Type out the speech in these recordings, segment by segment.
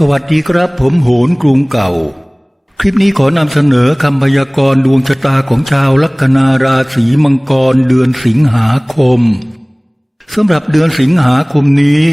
สวัสดีครับผมโหนกรุงเก่า คลิปนี้ขอนำเสนอคำพยากรณ์ดวงชะตาของชาวลัคนาราศีมังกรเดือนสิงหาคมสำหรับเดือนสิงหาคมนี้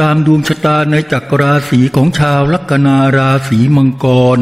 ตามดวงชะตาในจักรราศีของชาวลัคนาราศีมังกร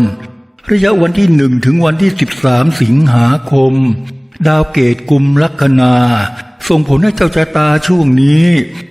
ระยะวันที่หนึ่งถึงวันที่สิบสามสิงหาคม ดาวเกตกุมลัคนาส่งผลให้เจ้าชะตาช่วงนี้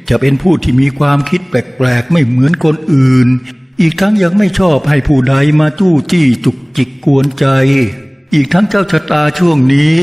จะเป็นผู้ที่มีความคิดแปลกๆไม่เหมือนคนอื่น อีกทั้งยังไม่ชอบให้ผู้ใดมาจู้จี้จุกจิกกวนใจ อีกทั้งเจ้าชะตาช่วงนี้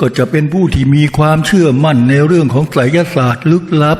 ก็จะเป็นผู้ที่มีความเชื่อมั่นในเรื่องของไสยศาสตร์ลึกลับ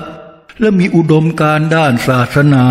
และมีอุดมการด้านศาสนา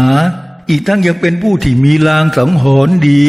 อีกทั้งยังเป็นผู้ที่มีลางสังหรณ์ดี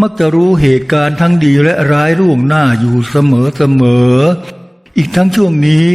มักจะรู้เหตุการณ์ทั้งดีและร้ายล่วงหน้าอยู่เสมอเสมอ อีกทั้งช่วงนี้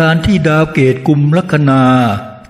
การที่ดาวเกตกุมลัคนา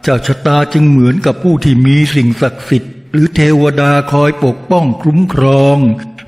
เจ้าชะตาจึงเหมือนกับผู้ที่มีสิ่งศักดิ์สิทธิ์ หรือเทวดาคอยปกป้องคุ้มครอง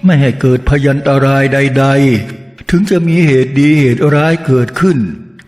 ไม่ให้เกิดพยันตรายใด ๆ ถึงจะมีเหตุดีเหตุร้ายเกิดขึ้น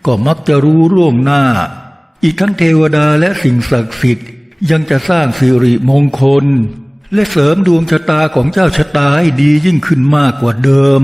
ก็มักจะรู้ล่วงหน้า อีกทั้งเทวดาและสิ่งศักดิ์สิทธิ์ ยังจะสร้างสิริมงคล และเสริมดวงชะตาของเจ้าชะตาให้ดียิ่งขึ้นมากกว่าเดิม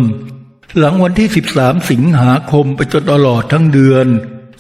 หลังวันที่ 13 สิงหาคมไปจนตลอดทั้งเดือน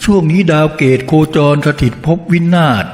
ช่วงนี้ดาวเกตโคจรสถิตภพวินาศ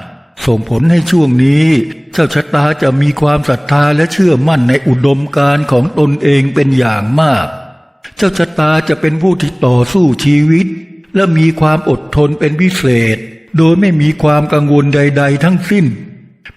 ส่งผลให้ช่วงนี้ เจ้าชะตาจะมีความศรัทธาและเชื่อมั่นในอุดมการณ์ของตนเองเป็นอย่างมาก เจ้าชะตาจะเป็นผู้ที่ต่อสู้ชีวิต และมีความอดทนเป็นพิเศษ โดยไม่มีความกังวลใด ๆ ทั้งสิ้น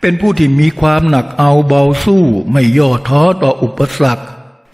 เป็นผู้ที่มีความหนักเอาเบาสู้ไม่ย่อท้อต่ออุปสรรค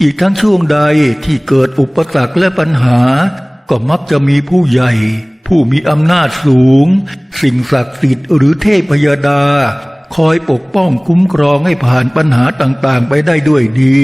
อีกทั้งช่วงใดที่เกิดอุปสรรคและปัญหา ก็มักจะมีผู้ใหญ่ ผู้มีอำนาจสูง สิ่งศักดิ์สิทธิ์หรือเทพยดา คอยปกป้องคุ้มครองให้ผ่านปัญหาต่างๆ ไปได้ด้วยดี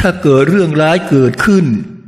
ถ้าเกิดเรื่องร้ายเกิดขึ้น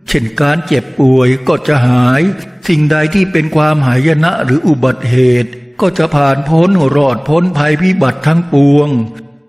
เช่นการเจ็บป่วยก็จะหาย สิ่งใดที่เป็นความหายนะหรืออุบัติเหตุ ก็จะผ่านพ้นรอดพ้นภัยพิบัติทั้งปวง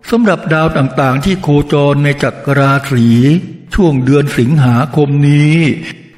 สำหรับดาวต่างๆ ที่โคจรในจักรราศีช่วงเดือนสิงหาคมนี้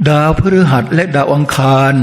ดาวพฤหัสและดาวอังคาร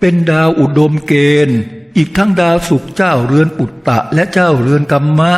เป็นดาวอุดมเกณฑ์ อีกทั้งดาวศุกร์เจ้าเรือนปุตตะและเจ้าเรือนกัมมะ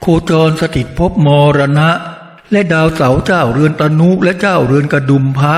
โคจรสถิตภพมรณะ และดาวเสาร์เจ้าเรือนตนุและเจ้าเรือนกระดุมพระ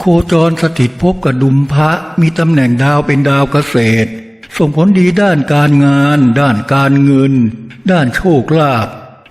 โคจรสถิตภพกระดุมพระมีตำแหน่งดาวเป็นดาวเกษตร ส่งผลดีด้านการงาน ด้านการเงิน ด้านโชคลาภ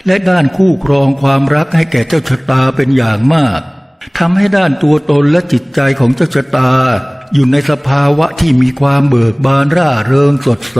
และด้านคู่ครองความรักให้แก่เจ้าชะตาเป็นอย่างมาก ทำให้ด้านตัวตนและจิตใจของเจ้าชะตา อยู่ในสภาวะที่มีความเบิกบานร่าเริงสดใส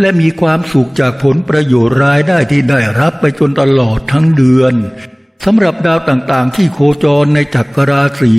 และมีความสุขจากผลประโยชน์รายได้ที่ได้รับไปจนตลอดทั้งเดือนสำหรับดาวต่างๆ ที่โคจรในจักรราศี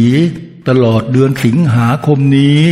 ตลอดเดือนสิงหาคมนี้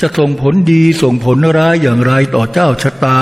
จะส่งผลดีส่งผลร้ายอย่างไรต่อเจ้าชะตา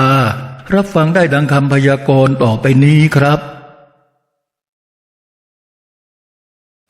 รับฟังได้ดังคำพยากรณ์ต่อไปนี้ครับ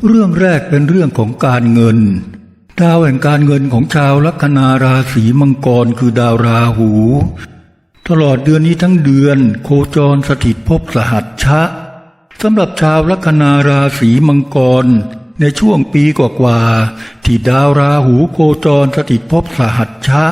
เรื่องแรกเป็นเรื่องของการเงิน ดาวแห่งการเงินของชาวลัคนาราศีมังกรคือดาวราหู ตลอดเดือนนี้ทั้งเดือน โคจรสถิตภพสหัชชะสำหรับชาวลัคนาราศีมังกร ในช่วงปีกว่าๆที่ดาวราหูโคจรสถิตภพสหัชชะ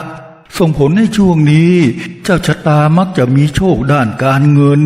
ส่งผลให้ช่วงนี้ เจ้าชะตามักจะมีโชคด้านการเงิน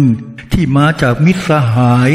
ที่มาจากมิตรสหาย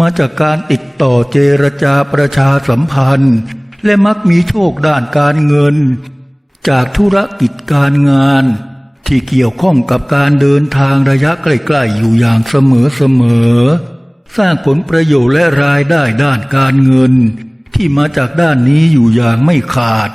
มาจากการติดต่อเจรจาประชาสัมพันธ์ และมักมีโชคด้านการเงิน จากธุรกิจการงาน ที่เกี่ยวข้องกับการเดินทางระยะใกล้ๆอยู่อย่างเสมอๆสร้างผลประโยชน์และรายได้ด้านการเงิน ที่มาจากด้านนี้อยู่อย่างไม่ขาด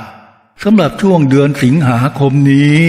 สำหรับช่วงเดือนสิงหาคมนี้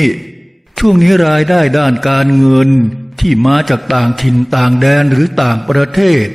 ช่วงนี้รายได้ด้านการเงินที่มาจากต่างถิ่นต่างแดนหรือต่างประเทศ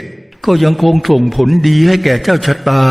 ก็ยังคงส่งผลดีให้แก่เจ้าชะตา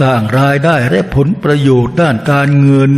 สร้างรายได้และผลประโยชน์ด้านการเงิน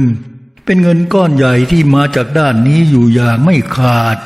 เป็นเงินก้อนใหญ่ที่มาจากด้านนี้อยู่อย่างไม่ขาด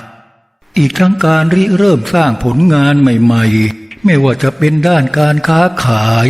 อีกทั้งการริเริ่มสร้างผลงานใหม่ๆ ไม่ว่าจะเป็นด้านการค้าขาย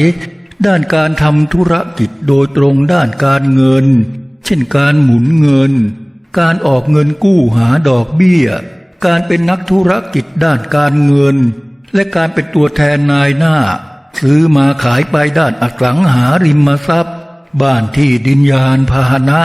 ด้านการทำธุรกิจโดยตรงด้านการเงิน เช่นการหมุนเงิน การออกเงินกู้หาดอกเบี้ย การเป็นนักธุรกิจด้านการเงิน และการเป็นตัวแทนนายหน้า ซื้อมาขายไปด้านอสังหาริมทรัพย์ บ้านที่ดินยานพาหนะ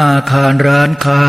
อาคารร้านค้า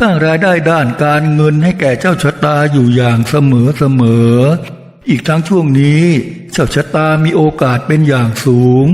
ตั้งรายได้ด้านการเงินให้แก่เจ้าชะตาอยู่อย่างเสมอเสมอ อีกทั้งช่วงนี้ เจ้าชะตามีโอกาสเป็นอย่างสูง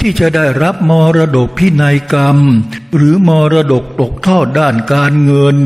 ที่จะได้รับมรดกพินัยกรรม หรือมรดกตกทอดด้านการเงิน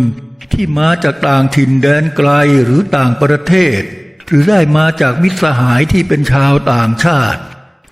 ที่มาจากต่างถิ่นแดนไกลหรือต่างประเทศ หรือได้มาจากมิตรสหายที่เป็นชาวต่างชาติ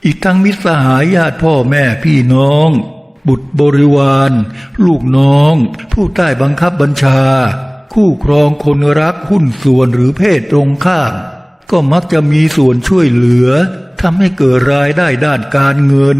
อีกทั้งมิตรสหายญาติพ่อแม่พี่น้อง บุตรบริวาร ลูกน้อง ผู้ใต้บังคับบัญชา คู่ครองคนรักหุ้นส่วนหรือเพศตรงข้ามก็มักจะมีส่วนช่วยเหลือทำให้เกิดรายได้ด้านการเงิน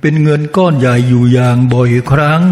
เป็นเงินก้อนใหญ่อยู่อย่างบ่อยครั้ง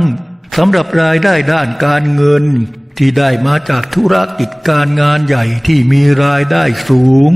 สำหรับรายได้ด้านการเงิน ที่ได้มาจากธุรกิจการงานใหญ่ที่มีรายได้สูง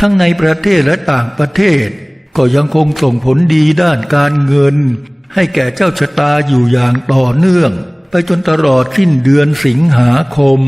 ทั้งในประเทศและต่างประเทศ ก็ยังคงส่งผลดีด้านการเงิน ให้แก่เจ้าชะตาอยู่อย่างต่อเนื่อง ไปจนตลอดสิ้นเดือนสิงหาคม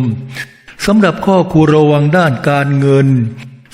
สำหรับข้อควรระวังด้านการเงิน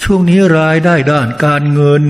ช่วงนี้รายได้ด้านการเงิน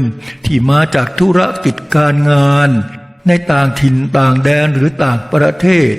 ที่มาจากธุรกิจการงาน ในต่างถิ่นต่างแดนหรือต่างประเทศ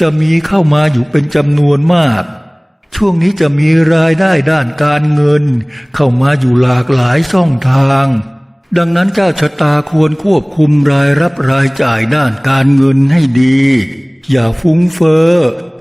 จะมีเข้ามาอยู่เป็นจำนวนมาก ช่วงนี้จะมีรายได้ด้านการเงิน เข้ามาอยู่หลากหลายช่องทาง ดังนั้นเจ้าชะตาควรควบคุมรายรับรายจ่ายด้านการเงินให้ดี อย่าฟุ้งเฟ้อ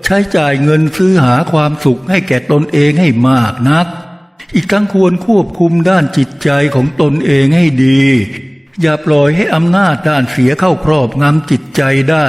ใช้จ่ายเงินซื้อหาความสุขให้แก่ตนเองให้มากนัก อีกทั้งควรควบคุมด้านจิตใจของตนเองให้ดี อย่าปล่อยให้อำนาจด้านเสียเข้าครอบงำจิตใจได้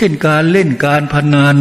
ช่นการเล่นการพนัน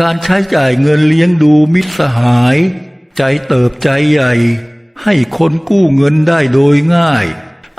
การใช้จ่ายเงินเลี้ยงดูมิตรสหาย ใจเติบใจใหญ่ ให้คนกู้เงินได้โดยง่าย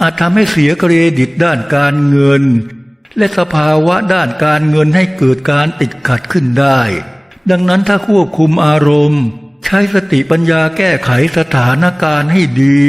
อาจทำให้เสียเครดิตด้านการเงิน และสภาวะด้านการเงินให้เกิดการติดขัดขึ้นได้ ดังนั้นถ้าควบคุมอารมณ์ ใช้สติปัญญาแก้ไขสถานการณ์ให้ดี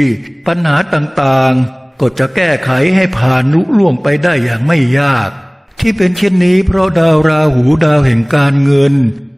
ปัญหาต่างๆ ก็จะแก้ไขให้ผ่านลุล่วงไปได้อย่างไม่ยาก ที่เป็นเช่นนี้เพราะดาวราหูดาวแห่งการเงิน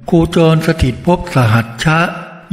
โคจรสถิตภพสหัชชะ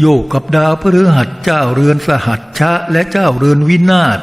โยกกับดาวพฤหัสเจ้าเรือนสหัชชะและเจ้าเรือนวินาศ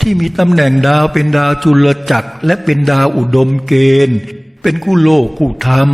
ที่มีตำแหน่งดาวเป็นดาวจุลจักรและเป็นดาวอุดมเกณฑ์ เป็นคู่โลกคู่ธรรม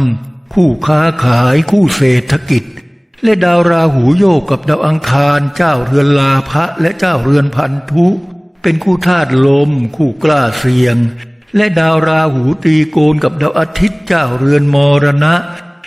คู่ค้าขายคู่เศรษฐกิจ และดาวราหูโยกกับดาวอังคาร เจ้าเรือนลาภะและเจ้าเรือนพันธุ เป็นคู่ธาตุลม คู่กล้าเสี่ยง และดาวราหูตีโกนกับดาวอาทิตย์เจ้าเรือนมรณะ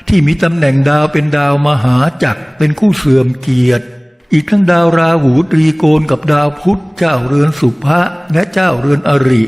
ที่มีตำแหน่งดาวเป็นดาวมหาจักรเป็นคู่เสื่อมเกียรติ อีกทั้งดาวราหูตรีโกนกับดาวพุธเจ้าเรือนสุภะและเจ้าเรือนอริ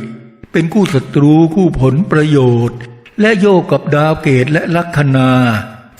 เป็นคู่ศัตรูคู่ผลประโยชน์ และโยกกับดาวเกตและลัคนา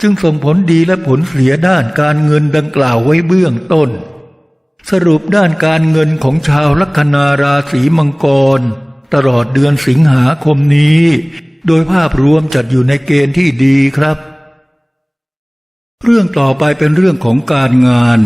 จึงส่งผลดีและผลเสียด้านการเงินดังกล่าวไว้เบื้องต้น สรุปด้านการเงินของชาวลัคนาราศีมังกร ตลอดเดือนสิงหาคมนี้ โดยภาพรวมจัดอยู่ในเกณฑ์ที่ดีครับ เรื่องต่อไปเป็นเรื่องของการงาน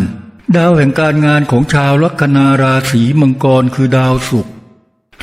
ดาวแห่งการงานของชาวลัคนาราศีมังกรคือดาวศุกร์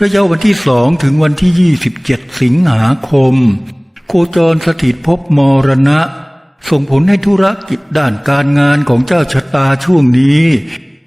ระยะวันที่สองถึงวันที่ 27 สิงหาคม โคจรสถิตภพมรณะ ส่งผลให้ธุรกิจด้านการงานของเจ้าชะตาช่วงนี้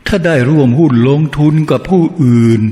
ถ้าได้ร่วมหุ้นลงทุนกับผู้อื่น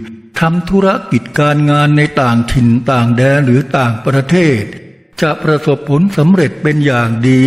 ทำธุรกิจการงานในต่างถิ่นต่างแดนหรือต่างประเทศ จะประสบผลสำเร็จเป็นอย่างดี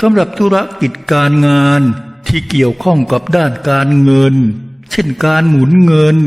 สำหรับธุรกิจการงานที่เกี่ยวข้องกับด้านการเงิน เช่นการหมุนเงิน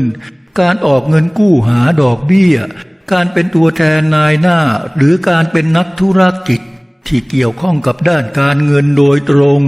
การออกเงินกู้หาดอกเบี้ย การเป็นตัวแทนนายหน้า หรือการเป็นนักธุรกิจที่เกี่ยวข้องกับด้านการเงินโดยตรง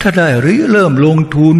ถ้าได้ริเริ่มลงทุน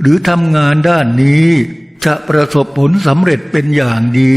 หรือทำงานด้านนี้ จะประสบผลสำเร็จเป็นอย่างดี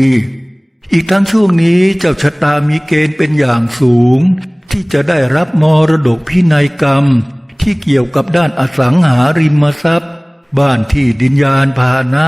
อีกทั้งช่วงนี้เจ้าชะตามีเกณฑ์เป็นอย่างสูง ที่จะได้รับมรดกพินัยกรรม ที่เกี่ยวกับด้านอสังหาริมทรัพย์ บ้านที่ดินยานพาหนะ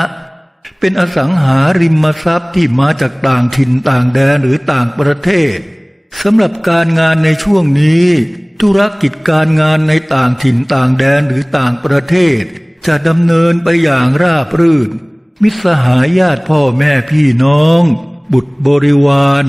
เป็นอสังหาริมทรัพย์ที่มาจากต่างถิ่นต่างแดนหรือต่างประเทศสำหรับการงานในช่วงนี้ธุรกิจการงานในต่างถิ่นต่างแดนหรือต่างประเทศ จะดำเนินไปอย่างราบรื่น มิตรสหายญาติพ่อแม่พี่น้อง บุตรบริวาร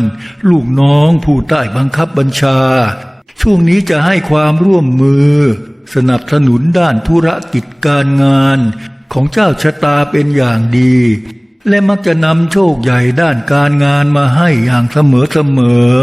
ลูกน้องผู้ใต้บังคับบัญชา ช่วงนี้จะให้ความร่วมมือ สนับสนุนด้านธุรกิจการงานของเจ้าชะตาเป็นอย่างดี และมักจะนำโชคใหญ่ด้านการงานมาให้อย่างเสมอเสมอ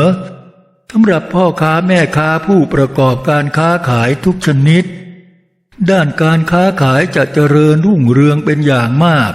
สำหรับพ่อค้าแม่ค้าผู้ประกอบการค้าขายทุกชนิด ด้านการค้าขายจะเจริญรุ่งเรืองเป็นอย่างมาก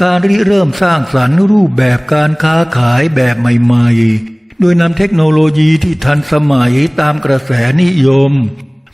การริเริ่มสร้างสรรค์รูปแบบการค้าขายแบบใหม่ๆ โดยนำเทคโนโลยีที่ทันสมัยตามกระแสนิยม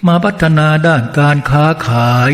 มาพัฒนาด้านการค้าขาย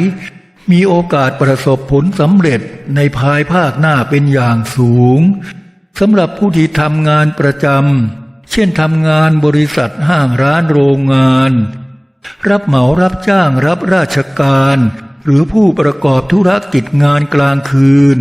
มีโอกาสประสบผลสำเร็จในภายภาคหน้าเป็นอย่างสูงสำหรับผู้ที่ทำงานประจำ เช่นทำงานบริษัทห้างร้านโรงงาน รับเหมารับจ้างรับราชการ หรือผู้ประกอบธุรกิจงานกลางคืน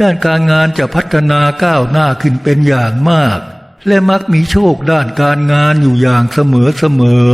ด้านการงานจะพัฒนาก้าวหน้าขึ้นเป็นอย่างมาก และมักมีโชคด้านการงานอยู่อย่างเสมอเสมอ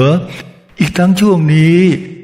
อีกทั้งช่วงนี้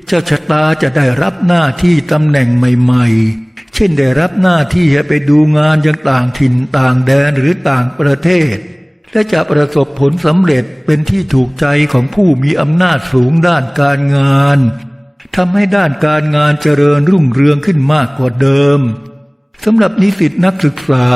เจ้าชะตาจะได้รับหน้าที่ตำแหน่งใหม่ๆ เช่นได้รับหน้าที่ไปดูงานยังต่างถิ่นต่างแดนหรือต่างประเทศ และจะประสบผลสำเร็จเป็นที่ถูกใจของผู้มีอำนาจสูงด้านการงานทำให้ด้านการงานเจริญรุ่งเรืองขึ้นมากกว่าเดิม สำหรับนิสิตนักศึกษา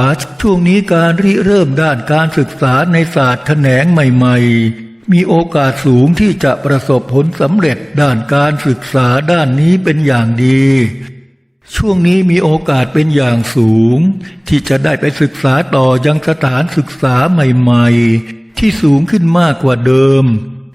ช่วงนี้การริเริ่มด้านการศึกษาในศาสตร์แขนงใหม่ ๆ มีโอกาสสูงที่จะประสบผลสำเร็จด้านการศึกษาด้านนี้เป็นอย่างดี ช่วงนี้มีโอกาสเป็นอย่างสูง ที่จะได้ไปศึกษาต่อยังสถานศึกษาใหม่ ๆ ที่สูงขึ้นมากกว่าเดิม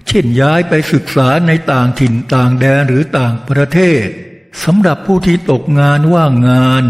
เช่นย้ายไปศึกษาในต่างถิ่นต่างแดนหรือต่างประเทศสำหรับผู้ที่ตกงานว่างงาน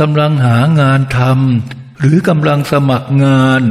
กำลังหางานทำหรือกำลังสมัครงาน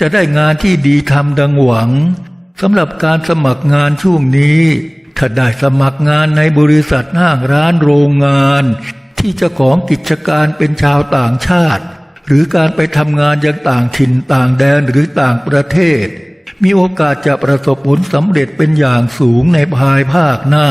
จะได้งานที่ดีทำดังหวังสำหรับการสมัครงานช่วงนี้ ถ้าได้สมัครงานในบริษัทห้างร้านโรงงาน ที่เจ้าของกิจการเป็นชาวต่างชาติ หรือการไปทำงานยังต่างถิ่นต่างแดนหรือต่างประเทศ มีโอกาสจะประสบผลสำเร็จเป็นอย่างสูงในภายภาคหน้า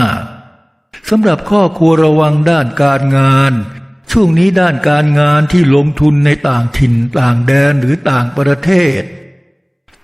สำหรับข้อควรระวังด้านการงาน ช่วงนี้ด้านการงานที่ลงทุนในต่างถิ่นต่างแดนหรือต่างประเทศ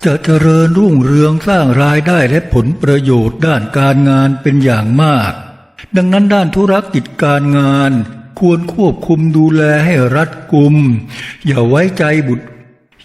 จะเจริญรุ่งเรืองสร้างรายได้และผลประโยชน์ด้านการงานเป็นอย่างมาก ดังนั้นด้านธุรกิจการงาน ควรควบคุมดูแลให้รัดกุม อย่าไว้ใจบุตร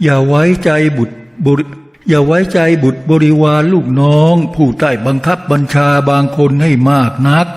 อย่าไว้ใจบุตรบริอย่าไว้ใจบุตรบริวารลูกน้อง ผู้ใต้บังคับบัญชาบางคนให้มากนัก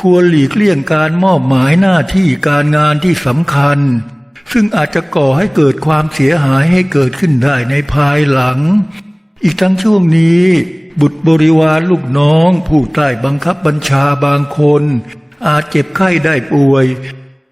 ควรหลีกเลี่ยงการมอบหมายหน้าที่การงานที่สำคัญ ซึ่งอาจจะก่อให้เกิดความเสียหายให้เกิดขึ้นได้ในภายหลัง อีกทั้งช่วงนี้ บุตรบริวารลูกน้อง ผู้ใต้บังคับบัญชาบางคน อาจเจ็บไข้ได้ป่วย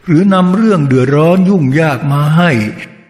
หรือนำเรื่องเดือดร้อนยุ่งยากมาให้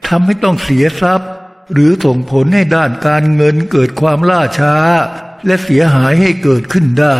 ทำให้ต้องเสียทรัพย์ หรือส่งผลให้ด้านการเงินเกิดความล่าช้า และเสียหายให้เกิดขึ้นได้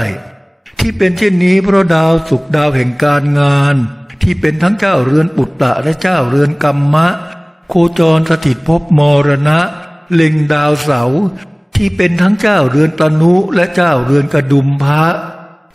ที่เป็นเช่นนี้เพราะดาวสุขดาวแห่งการงาน ที่เป็นทั้งเจ้าเรือนปุตตะและเจ้าเรือนกรรมะ โคจรสถิตภพมรณะ เล็งดาวเสา ที่เป็นทั้งเจ้าเรือนตนุและเจ้าเรือนกระดุมพระ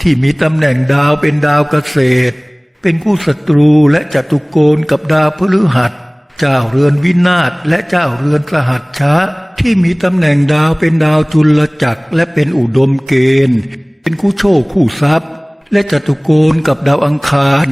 ที่มีตำแหน่งดาวเป็นดาวเกษตร เป็นคู่ศัตรูและจตุโกณกับดาวพฤหัสเจ้าเรือนวินาศและเจ้าเรือนสหัสชะที่มีตำแหน่งดาวเป็นดาวจุลจักรและเป็นอุดมเกณฑ์ เป็นคู่โชคคู่ทรัพย์ และจตุโกณกับดาวอังคาร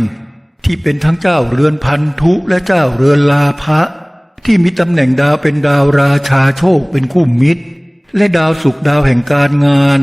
ที่เป็นทั้งเจ้าเรือนพันธุและเจ้าเรือนลาภะที่มีตำแหน่งดาวเป็นดาวราชาโชคเป็นคู่มิตร และดาวศุกร์ดาวแห่งการงาน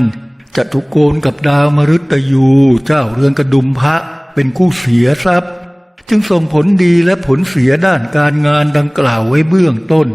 จตุโกณกับดาวมฤตยู เจ้าเรือนกระดุมพระเป็นคู่เสียทรัพย์ จึงส่งผลดีและผลเสียด้านการงานดังกล่าวไว้เบื้องต้น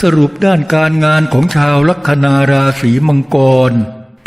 สรุปด้านการงานของชาวลัคนาราศีมังกร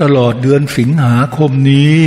ตลอดเดือนสิงหาคมนี้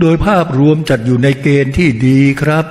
โดยภาพรวมจัดอยู่ในเกณฑ์ที่ดีครับ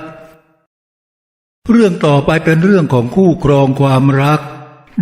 เรื่องต่อไปเป็นเรื่องของคู่ครองความรัก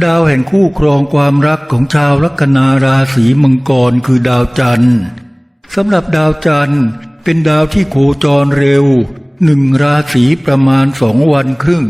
ดาวแห่งคู่ครองความรักของชาวลัคนาราศีมังกรคือดาวจันทร์สำหรับดาวจันทร์เป็นดาวที่โคจรเร็วหนึ่งราศีประมาณสองวันครึ่ง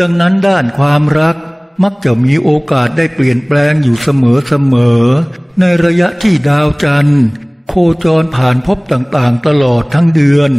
ดังนั้นด้านความรัก มักจะมีโอกาสได้เปลี่ยนแปลงอยู่เสมอๆในระยะที่ดาวจันทร์ โคจรผ่านภพต่างๆ ตลอดทั้งเดือน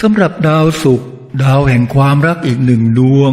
สำหรับดาวศุกร์ดาวแห่งความรักอีกหนึ่งดวง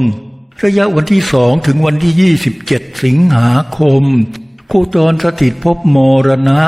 ระยะวันที่สองถึงวันที่ 27 สิงหาคม โคจรสถิตภพมรณะ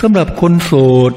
สำหรับคนโสด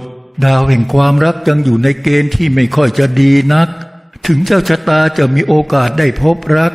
ดาวแห่งความรักยังอยู่ในเกณฑ์ที่ไม่ค่อยจะดีนัก ถึงเจ้าชะตาจะมีโอกาสได้พบรัก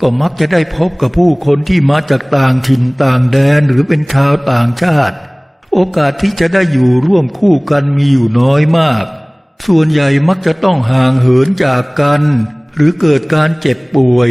ก็มักจะได้พบกับผู้คนที่มาจากต่างถิ่นต่างแดนหรือเป็นชาวต่างชาติ โอกาสที่จะได้อยู่ร่วมคู่กันมีอยู่น้อยมาก ส่วนใหญ่มักจะต้องห่างเหินจากกัน หรือเกิดการเจ็บป่วย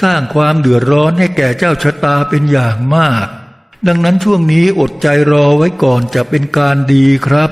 สร้างความเดือดร้อนให้แก่เจ้าชะตาเป็นอย่างมาก ดังนั้นช่วงนี้อดใจรอไว้ก่อนจะเป็นการดีครับ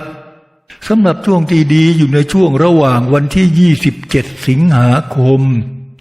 สำหรับช่วงที่ดีอยู่ในช่วงระหว่างวันที่ 27 สิงหาคม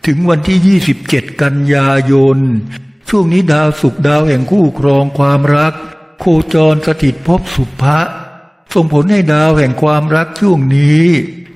ถึงวันที่ 27 กันยายน ช่วงนี้ดาวศุกดาวแห่งคู่ครองความรัก โคจรสถิตภพสุภะส่งผลให้ดาวแห่งความรักช่วงนี้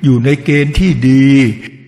อยู่ในเกณฑ์ที่ดี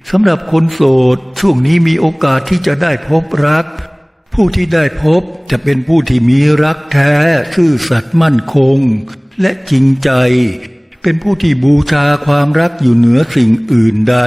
สำหรับคนโสด ช่วงนี้มีโอกาสที่จะได้พบรัก ผู้ที่ได้พบจะเป็นผู้ที่มีรักแท้ซื่อสัตย์มั่นคง และจริงใจ เป็นผู้ที่บูชาความรักอยู่เหนือสิ่งอื่นใด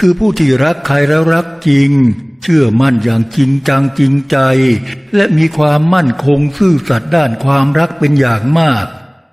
คือผู้ที่รักใครแล้วรักจริง เชื่อมั่นอย่างจริงจังจริงใจ และมีความมั่นคงซื่อสัตย์ด้านความรักเป็นอย่างมาก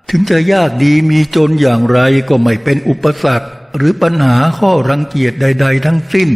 ถึงจะยากดีมีจนอย่างไรก็ไม่เป็นอุปสรรค หรือปัญหาข้อรังเกียจใด ๆ ทั้งสิ้น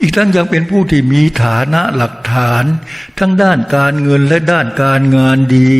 อีกทั้งยังเป็นผู้ที่มีฐานะหลักฐาน ทั้งด้านการเงินและด้านการงานดี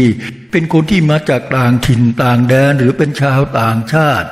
เป็นคนที่มาจากต่างถิ่นต่างแดนหรือเป็นชาวต่างชาติ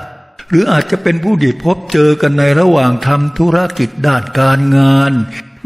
หรืออาจจะเป็นผู้ที่พบเจอกันในระหว่างทำธุรกิจด้านการงาน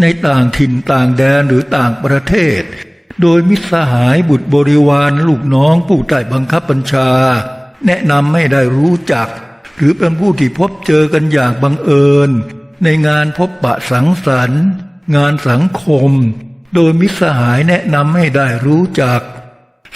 ในต่างถิ่นต่างแดนหรือต่างประเทศ โดยมิตรสหายบุตรบริวารลูกน้องผู้ใต้บังคับบัญชา แนะนำให้ได้รู้จัก หรือเป็นผู้ที่พบเจอกันอย่างบังเอิญ ในงานพบปะสังสรรค์ งานสังคม โดยมิตรสหายแนะนำให้ได้รู้จัก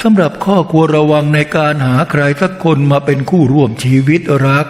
สำหรับข้อควรระวังในการหาใครสักคนมาเป็นคู่ร่วมชีวิตรัก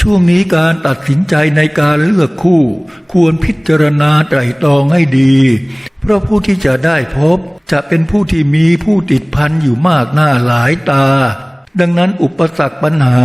ช่วงนี้การตัดสินใจในการเลือกคู่ ควรพิจารณาไตร่ตรองให้ดี เพราะผู้ที่จะได้พบ จะเป็นผู้ที่มีผู้ติดพันอยู่มากหน้าหลายตา ดังนั้นอุปสรรคปัญหา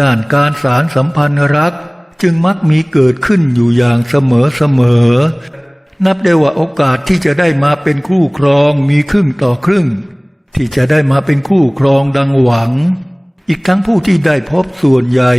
ด้านการสารสัมพันธ์รัก จึงมักมีเกิดขึ้นอยู่อย่างเสมอเสมอ นับได้ว่าโอกาสที่จะได้มาเป็นคู่ครองมีครึ่งต่อครึ่ง ที่จะได้มาเป็นคู่ครองดังหวัง อีกทั้งผู้ที่ได้พบส่วนใหญ่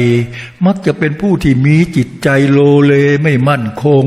มักจะเป็นผู้ที่มีจิตใจโลเลไม่มั่นคง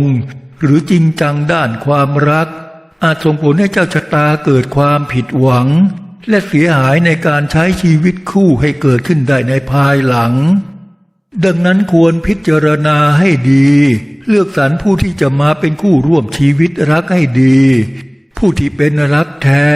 หรือจริงจังด้านความรัก อาจส่งผลให้เจ้าชะตาเกิดความผิดหวัง และเสียหายในการใช้ชีวิตคู่ให้เกิดขึ้นได้ในภายหลัง ดังนั้นควรพิจารณาให้ดี เลือกสรรผู้ที่จะมาเป็นคู่ร่วมชีวิตรักให้ดี ผู้ที่เป็นรักแท้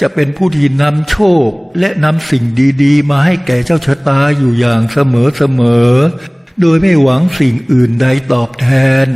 จะเป็นผู้ที่นำโชค และนำสิ่งดีๆ มาให้แก่เจ้าชะตาอยู่อย่างเสมอๆโดยไม่หวังสิ่งอื่นใดตอบแทน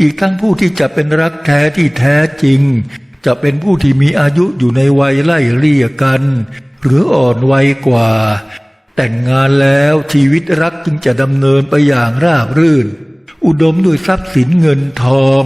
อีกทั้งผู้ที่จะเป็นรักแท้ที่แท้จริง จะเป็นผู้ที่มีอายุอยู่ในวัยไล่เลี่ยกัน หรืออ่อนวัยกว่า แต่งงานแล้วชีวิตรักจึงจะดำเนินไปอย่างราบรื่น อุดมด้วยทรัพย์สินเงินทอง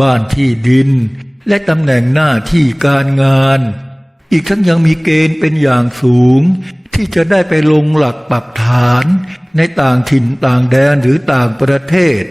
บ้านที่ดิน และตำแหน่งหน้าที่การงาน อีกทั้งยังมีเกณฑ์เป็นอย่างสูง ที่จะได้ไปลงหลักปักฐาน ในต่างถิ่นต่างแดนหรือต่างประเทศ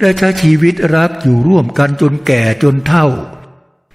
และใช้ชีวิตรักอยู่ร่วมกันจนแก่จนเฒ่า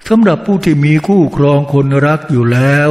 สำหรับผู้ที่มีคู่ครองคนรักอยู่แล้ว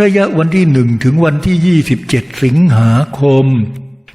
ระยะวันที่หนึ่งถึงวันที่ 27 สิงหาคม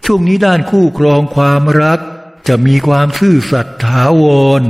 ช่วงนี้ด้านคู่ครองความรัก จะมีความซื่อสัตย์ถาวร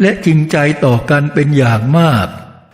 และจริงใจต่อกันเป็นอย่างมาก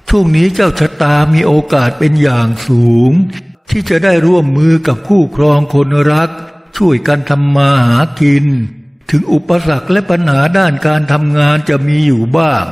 ช่วงนี้เจ้าชะตามีโอกาสเป็นอย่างสูง ที่จะได้ร่วมมือกับคู่ครองคนรัก ช่วยกันทำมาหากิน ถึงอุปสรรคและปัญหาด้านการทำงานจะมีอยู่บ้าง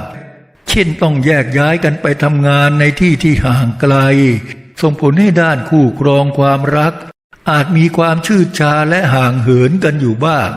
เช่นต้องแยกย้ายกันไปทำงานในที่ที่ห่างไกล ส่งผลให้ด้านคู่ครองความรัก อาจมีความชืดชาและห่างเหินกันอยู่บ้าง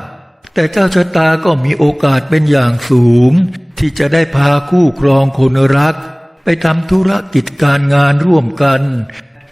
แต่เจ้าชะตาก็มีโอกาสเป็นอย่างสูง ที่จะได้พาคู่ครองคนรัก ทำธุรกิจการงานร่วมกัน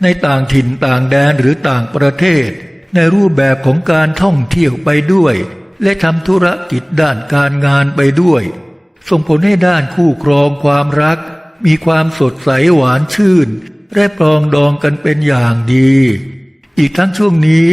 ในต่างถิ่นต่างแดนหรือต่างประเทศ ในรูปแบบของการท่องเที่ยวไปด้วย และทำธุรกิจด้านการงานไปด้วย ส่งผลให้ด้านคู่ครองความรัก มีความสดใสหวานชื่น และปรองดองกันเป็นอย่างดี อีกทั้งช่วงนี้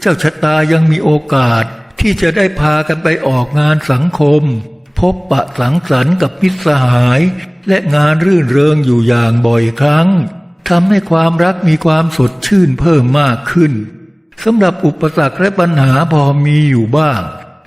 เจ้าชะตายังมีโอกาสที่จะได้พากันไปออกงานสังคม พบปะสังสรรค์กับมิตรสหาย และงานรื่นเริงอยู่อย่างบ่อยครั้งทำให้ความรักมีความสดชื่นเพิ่มมากขึ้นสำหรับอุปสรรคและปัญหาพอมีอยู่บ้าง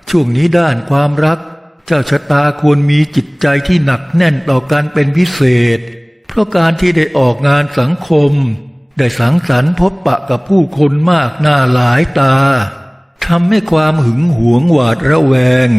ช่วงนี้ด้านความรัก เจ้าชะตาควรมีจิตใจที่หนักแน่นต่อกันเป็นพิเศษ เพราะการที่ได้ออกงานสังคม ได้สังสรรค์พบปะกับผู้คนมากหน้าหลายตาทำให้ความหึงหวงหวาดระแวง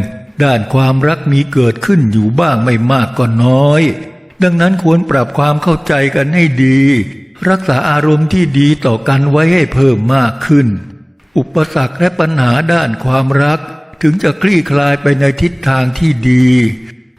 ด้านความรักมีเกิดขึ้นอยู่บ้างไม่มากก็น้อย ดังนั้นควรปรับความเข้าใจกันให้ดี รักษาอารมณ์ที่ดีต่อกันไว้ให้เพิ่มมากขึ้น อุปสรรคและปัญหาด้านความรัก ถึงจะคลี่คลายไปในทิศทางที่ดี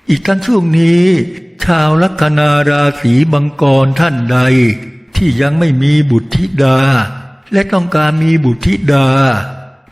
อีกทั้งช่วงนี้ ชาวลัคนาราศีมังกรท่านใด ที่ยังไม่มีบุตรธิดา และต้องการมีบุตรธิดา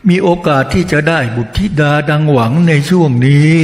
มีโอกาสที่จะได้บุตรธิดาดังหวังในช่วงนี้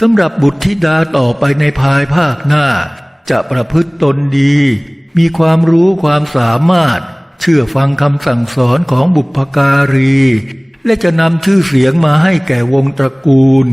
สำหรับบุตรธิดาต่อไปในภายภาคหน้า จะประพฤติตนดี มีความรู้ความสามารถ เชื่อฟังคำสั่งสอนของบุพการี และจะนำชื่อเสียงมาให้แก่วงตระกูล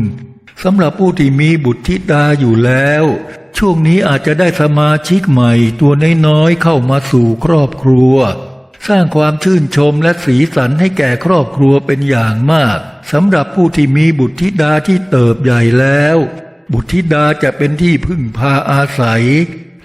สำหรับผู้ที่มีบุตรธิดาอยู่แล้ว ช่วงนี้อาจจะได้สมาชิกใหม่ตัวน้อยๆเข้ามาสู่ครอบครัว สร้างความชื่นชมและสีสันให้แก่ครอบครัวเป็นอย่างมากสำหรับผู้ที่มีบุตรธิดาที่เติบใหญ่แล้ว บุตรธิดาจะเป็นที่พึ่งพาอาศัย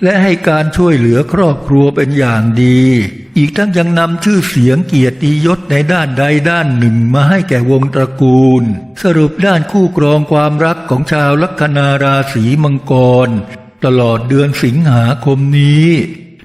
และให้การช่วยเหลือครอบครัวเป็นอย่างดี อีกทั้งยังนำชื่อเสียงเกียรติยศในด้านใดด้านหนึ่งมาให้แก่วงตระกูล สรุปด้านคู่ครองความรักของชาวลัคนาราศีมังกร ตลอดเดือนสิงหาคมนี้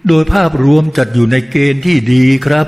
โดยภาพรวมจัดอยู่ในเกณฑ์ที่ดีครับ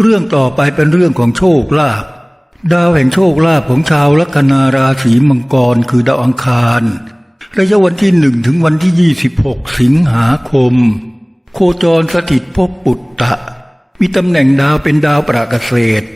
เรื่องต่อไปเป็นเรื่องของโชคลาภดาวแห่งโชคลาภของชาวลัคนาราศีมังกรคือดาวอังคาร ระยะวันที่หนึ่งถึงวันที่ 26 สิงหาคม โคจรสถิตภพปุตตะ มีตำแหน่งดาวเป็นดาวประเกษตร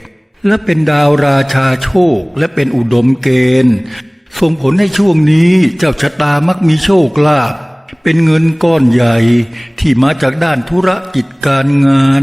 และเป็นดาวราชาโชคและเป็นอุดมเกณฑ์ส่งผลให้ช่วงนี้เจ้าชะตามักมีโชคลาภ เป็นเงินก้อนใหญ่ที่มาจากด้านธุรกิจการงาน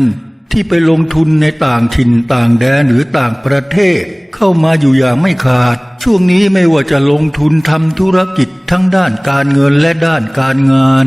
ที่ไปลงทุนในต่างถิ่นต่างแดนหรือต่างประเทศ เข้ามาอยู่อย่างไม่ขาด ช่วงนี้ไม่ว่าจะลงทุนทำธุรกิจทั้งด้านการเงินและด้านการงาน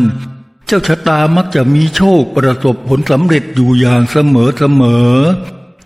เจ้าชะตามักจะมีโชคประสบผลสำเร็จอยู่อย่างเสมอเสมอ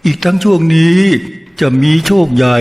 อีกทั้งช่วงนี้จะมีโชคใหญ่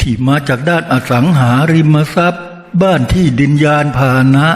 ที่มาจากด้านอสังหาริมทรัพย์ บ้านที่ดินยานพาหนะ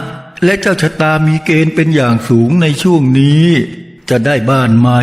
และเจ้าชะตามีเกณฑ์เป็นอย่างสูงในช่วงนี้ จะได้บ้านใหม่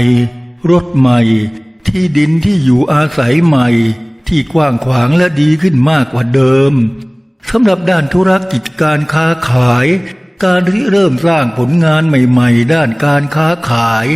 รถใหม่ ที่ดินที่อยู่อาศัยใหม่ ที่กว้างขวางและดีขึ้นมากกว่าเดิมสำหรับด้านธุรกิจการค้าขาย การริเริ่มสร้างผลงานใหม่ๆ ด้านการค้าขาย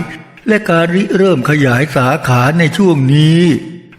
และการริเริ่มขยายสาขาในช่วงนี้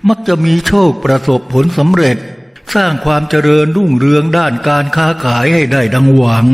มักจะมีโชคประสบผลสำเร็จ สร้างความเจริญรุ่งเรืองด้านการค้าขายให้ได้ดังหวัง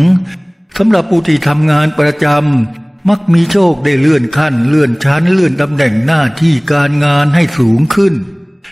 สำหรับผู้ที่ทำงานประจำมักมีโชคได้เลื่อนขั้น เลื่อนชั้นเลื่อนตำแหน่งหน้าที่การงานให้สูงขึ้น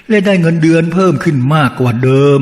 และได้เงินเดือนเพิ่มขึ้นมากกว่าเดิม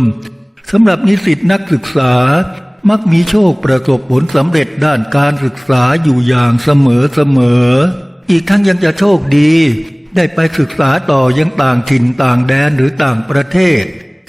สำหรับนิสิตนักศึกษา มักมีโชคประสบผลสำเร็จด้านการศึกษาอยู่อย่างเสมอเสมอ อีกทั้งยังจะโชคดี ได้ไปศึกษาต่อยังต่างถิ่นต่างแดนหรือต่างประเทศ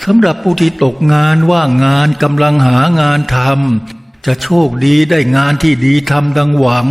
สำหรับผู้ที่ตกงานว่างงานกำลังหางานทำ จะโชคดีได้งานที่ดีทำดังหวัง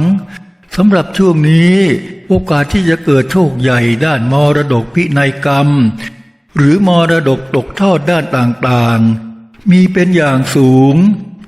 สำหรับช่วงนี้โอกาสที่จะเกิดโชคใหญ่ด้านมรดกพินัยกรรม หรือมรดกตกทอดด้านต่างๆ มีเป็นอย่างสูง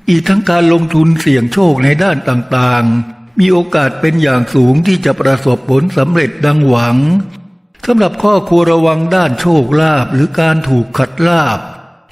อีกทั้งการลงทุนเสี่ยงโชคในด้านต่างๆ มีโอกาสเป็นอย่างสูงที่จะประสบผลสำเร็จดังหวังสำหรับข้อควรระวังด้านโชคลาภหรือการถูกขัดลาบ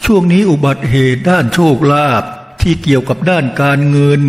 ช่วงนี้อุบัติเหตุด้านโชคลาภ ที่เกี่ยวกับด้านการเงิน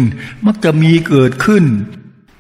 มักจะมีเกิดขึ้น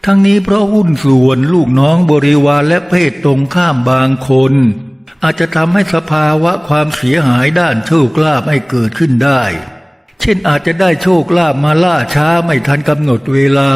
ทั้งนี้เพราะหุ้นส่วนลูกน้องบริวารและเพศตรงข้ามบางคน อาจจะทำให้สภาวะความเสียหายด้านโชคลาภให้เกิดขึ้นได้ เช่นอาจจะได้โชคลาภมาล่าช้าไม่ทันกำหนดเวลา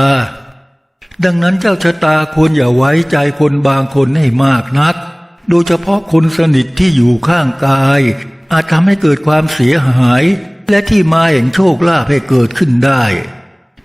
ดังนั้นเจ้าชะตาควรอย่าไว้ใจคนบางคนให้มากนัก โดยเฉพาะคนสนิทที่อยู่ข้างกาย อาจทำให้เกิดความเสียหาย และที่มาแห่งโชคลาภให้เกิดขึ้นได้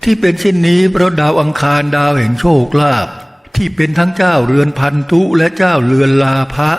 ที่เป็นเช่นนี้เพราะดาวอังคารดาวแห่งโชคลาภที่เป็นทั้งเจ้าเรือนพันธุและเจ้าเรือนลาภะ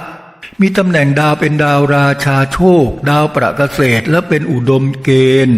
มีตำแหน่งดาวเป็นดาวราชาโชค ดาวประเกษตรและเป็นอุดมเกณฑ์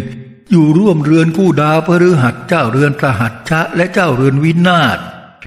อยู่ร่วมเรือนคู่ดาวพฤหัสเจ้าเรือนสหัสชะ และเจ้าเรือนวินาศ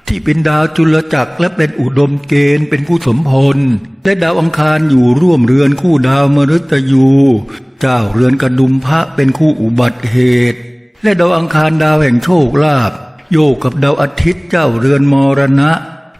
ที่เป็นดาวจุลจักรและเป็นอุดมเกณฑ์เป็นผู้สมพลและดาวอังคารอยู่ร่วมเรือนคู่ดาวมฤตยู เจ้าเรือนกระดุมพระเป็นคู่อุบัติเหตุ และดาวอังคารดาวแห่งโชคลาภโยกกับดาวอาทิตย์เจ้าเรือนมรณะ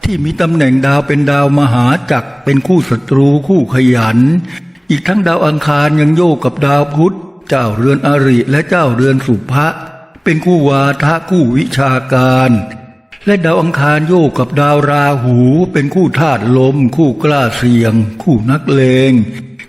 ที่มีตำแหน่งดาวเป็นดาวมหาจักรเป็นคู่ศัตรูคู่ขยัน อีกทั้งดาวอังคารยังโยกกับดาวพุธ เจ้าเรือนอริและเจ้าเรือนสุภะเป็นคู่วาทะคู่วิชาการ และดาวอังคารโยกกับดาวราหู เป็นคู่ธาตุลม คู่กล้าเสี่ยง คู่นักเลง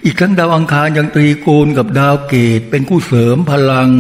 อีกทั้งดาวอังคารยังตรีโกณกับดาวเกตเป็นคู่เสริมพลัง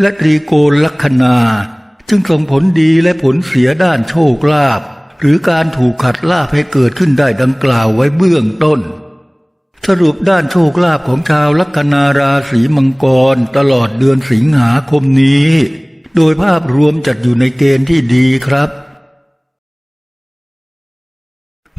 และตรีโกณลัคนาจึงส่งผลดีและผลเสียด้านโชคลาภหรือการถูกขัดลาภให้เกิดขึ้นได้ดังกล่าวไว้เบื้องต้น สรุปด้านโชคลาภของชาวลัคนาราศีมังกรตลอดเดือนสิงหาคมนี้ โดยภาพรวมจัดอยู่ในเกณฑ์ที่ดีครับ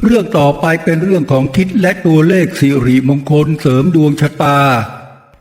เรื่องต่อไปเป็นเรื่องของทิศและตัวเลขสิริมงคลเสริมดวงชะตา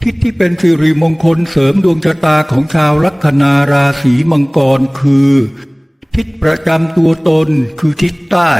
ทิศที่เป็นสิริมงคลเสริมดวงชะตาของชาวลัคนาราศีมังกรคือ ทิศประจำตัวตนคือทิศใต้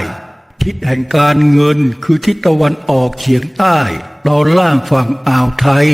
ทิศแห่งการเงินคือทิศตะวันออกเฉียงใต้ตอนล่างฝั่งอ่าวไทย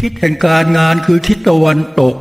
ทิศแห่งการงานคือทิศตะวันตก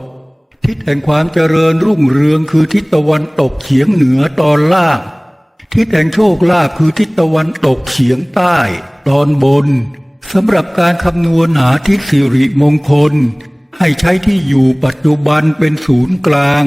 ทิศแห่งความเจริญรุ่งเรืองคือทิศตะวันตกเฉียงเหนือตอนล่าง ทิศแห่งโชคลาภคือทิศตะวันตกเฉียงใต้ ตอนบนสำหรับการคำนวณหาทิศสิริมงคล ให้ใช้ที่อยู่ปัจจุบันเป็นศูนย์กลาง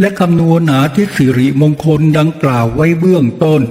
และคำนวณหาทิศสิริมงคลดังกล่าวไว้เบื้องต้น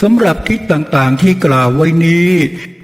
สำหรับทิศต่างๆที่กล่าวไว้นี้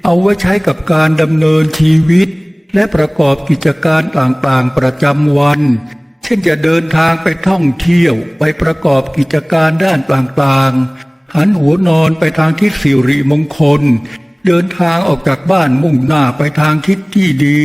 เอาไว้ใช้กับการดำเนินชีวิต และประกอบกิจการต่างๆประจำวัน เช่นจะเดินทางไปท่องเที่ยวไปประกอบกิจการด้านต่างๆ หันหัวนอนไปทางทิศสิริมงคล เดินทางออกจากบ้านมุ่งหน้าไปทางทิศที่ดี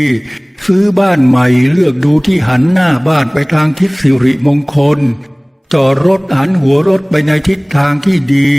ซื้อบ้านใหม่เลือกดูที่หันหน้าบ้านไปทางทิศสิริมงคล จอดรถหันหัวรถไปในทิศทางที่ดี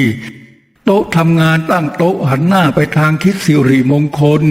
โต๊ะทำงานตั้งโต๊ะหันหน้าไปทางทิศสิริมงคล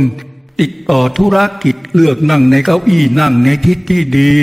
ติดต่อธุรกิจเลือกนั่งในเก้าอี้นั่งในทิศที่ดี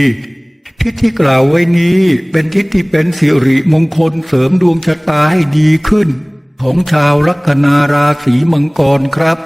ทิศที่กล่าวไว้นี้เป็นทิศที่เป็นสิริมงคลเสริมดวงชะตาให้ดีขึ้น ของชาวลัคนาราศีมังกรครับ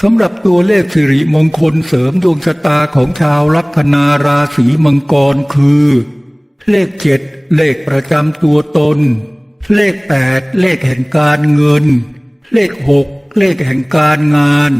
สำหรับตัวเลขสิริมงคลเสริมดวงชะตาของชาวลัคนาราศีมังกรคือ เลขเจ็ดเลขประจำตัวตน เลขแปดเลขแห่งการเงิน เลขหกเลขแห่งการงาน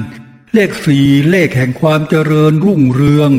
เลขสี่เลขแห่งความเจริญรุ่งเรือง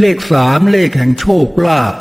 เลขสามเลขแห่งโชคลาภ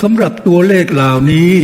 สำหรับตัวเลขเหล่านี้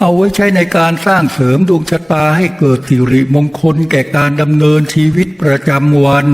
เอาไว้ใช้ในการสร้างเสริมดวงชะตาให้เกิดสิริมงคลแก่การดำเนินชีวิตประจำวัน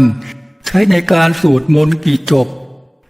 ใช้ในการสวดมนต์กี่จบ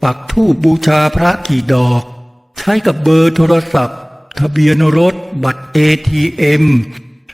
ปักธูปบูชาพระกี่ดอก ใช้กับเบอร์โทรศัพท์ ทะเบียนรถ บัตร ATM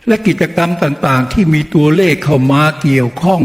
และกิจกรรมต่างๆ ที่มีตัวเลขเข้ามาเกี่ยวข้อง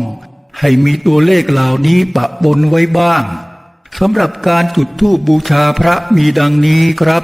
ให้มีตัวเลขเหล่านี้ปะปนไว้บ้าง สำหรับการจุดธูปบูชาพระมีดังนี้ครับ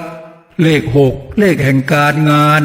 เลขหกเลขแห่งการงาน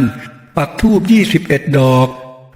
ปักธูปยี่สิบเอ็ดดอก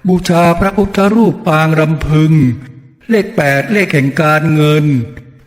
บูชาพระพุทธรูปปางรำพึง เลขแปดเลขแห่งการเงิน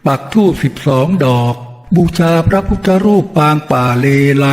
ปักธูปสิบสองดอก บูชาพระพุทธรูปปางป่าเลไล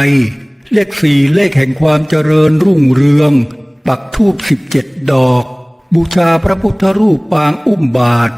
เลขสี่เลขแห่งความเจริญรุ่งเรือง ปักธูปสิบเจ็ดดอก บูชาพระพุทธรูปปางอุ้มบาท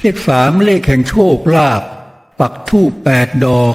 เลขสามเลขแห่งโชคลาภ ปักธูปแปดดอก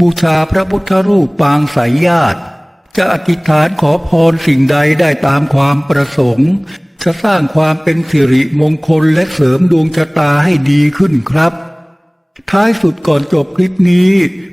บูชาพระพุทธรูปปางสายญาติ จะอธิษฐานขอพรสิ่งใดได้ตามความประสงค์ จะสร้างความเป็นสิริมงคลและเสริมดวงชะตาให้ดีขึ้นครับ ท้ายสุดก่อนจบคลิปนี้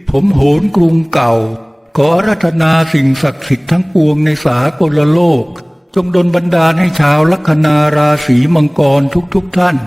ผมโหนกรุงเก่า ขอรัตนาสิ่งศักดิ์สิทธิ์ทั้งปวงในสากลโลก จงดลบันดาลให้ชาวลัคนาราศีมังกรทุกๆทท่าน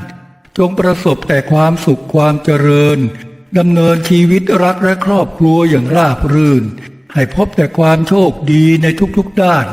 จงประสบแต่ความสุขความเจริญ ดำเนินชีวิตรักและครอบครัวอย่างราบรื่น ให้พบแต่ความโชคดีในทุกๆด้าน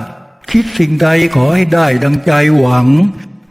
คิดสิ่งใดขอให้ได้ดังใจหวัง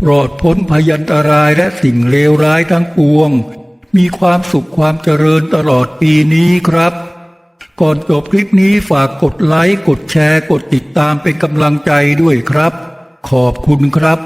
ปลอดพ้นพยันตรายและสิ่งเลวร้ายทั้งปวง มีความสุขความเจริญตลอดปีนี้ครับ ก่อนจบคลิปนี้ฝากกดไลค์กดแชร์กดติดตามเป็นกำลังใจด้วยครับ ขอบคุณครับ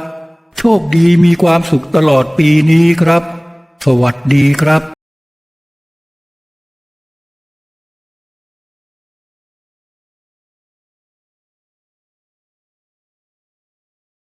โชคดีมีความสุขตลอดปีนี้ครับ สวัสดีครับ